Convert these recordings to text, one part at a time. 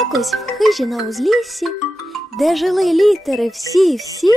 Якось в хижі на узліссі, де жили літери всі-всі,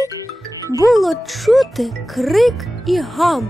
було чути крик і гам,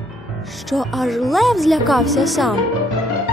що аж лев злякався сам.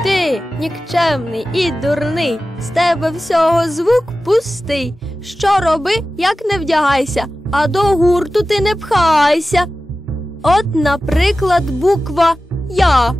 Ти, нікчемний і дурний, з тебе всього звук пустий. Що роби, як не вдягайся, а до гурту ти не пхайся. От, наприклад, буква Я.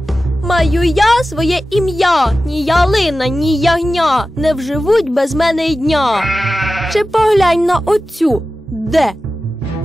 Маю я своє ім'я, ні ялина, ні ягня не вживуть без мене й дня. Чи поглянь на оцю, де?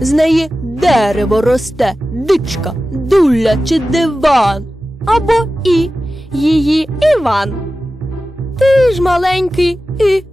З неї дерево росте, дичка, дуля чи диван. Або і її Іван. Ти ж маленький і.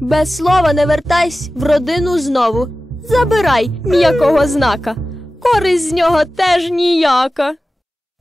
Без слова не вертайся в родину знову. Забирай м'якого знака. Користь з нього теж ніяка.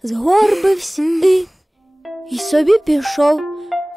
Згорбився і, і собі пішов,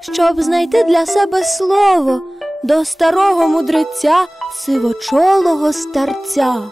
щоб знайти для себе слово до старого мудреця сивочолого старця.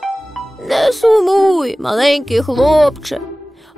Не сумуй, маленький хлопче,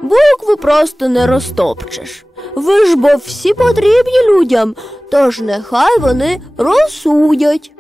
букву просто не розтопчеш. Ви ж бо всі потрібні людям, тож нехай вони розсудять.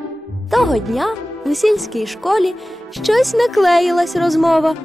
Того дня у сільській школі щось не клеїлась розмова.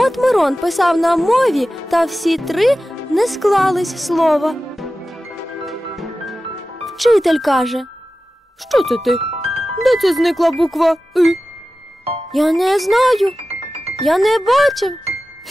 От Мирон писав на мові, та всі три не склались слова. Вчитель каже: Що це ти? Де це зникла буква И? Я не знаю, я не бачив.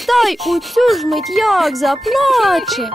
Та й у цю ж мить як заплаче.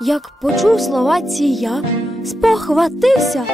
Як почув слова ці я, спохватився.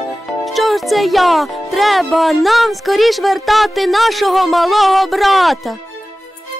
Що ж це я? Треба нам скоріш вертати нашого малого брата.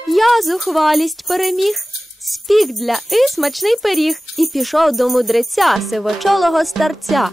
Я зухвалість переміг, спік для і смачний пиріг і пішов до мудреця сивочолого старця.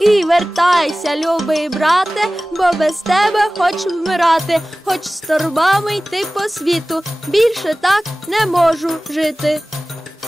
І вертайся, любий брате, бо без тебе хоч вмирати, хоч з торбами йти по світу. Більше так не можу жити.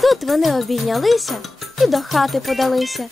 Тут вони обійнялися і до хати подалися.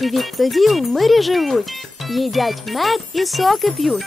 І відтоді в мирі живуть, їдять мед і соки п'ють.